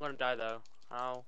I'm gonna die though. How?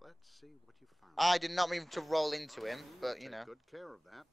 Let's see what you found. I did not mean to roll into him, but you Take know. Good care of that.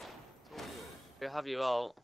It's all yours. You have your ult.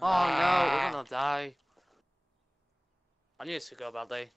Oh no, we're ah. gonna die. I knew this could go badly.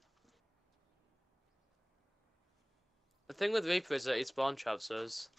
The thing with Reaper is that he spawn traps us.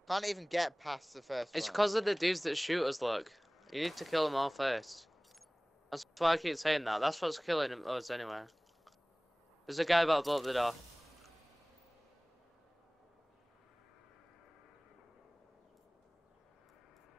Can't even get past the first It's because of the dudes that shoot us, look. You need to kill them all first. That's why I keep saying that. That's what's killing us anyway. There's a guy about to blow up the door.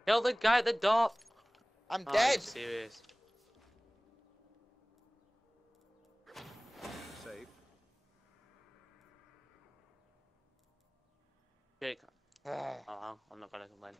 Kill the guy at the door! I'm Oh, dead. you serious? Jake. Ah, Oh, I'm not gonna complain.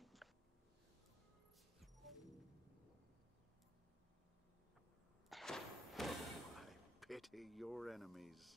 I pity your enemies.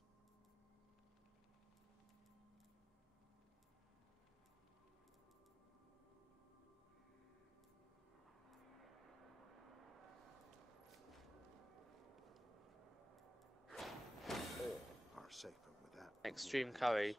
Extreme carry.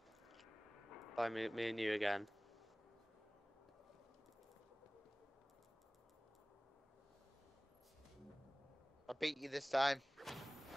By me, me and you again. I beat you this time.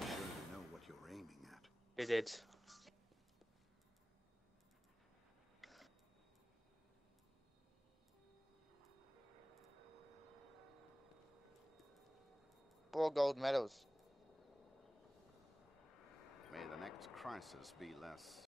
I'm sure you know what you're aiming at. He did. Four gold medals. May the next crisis be less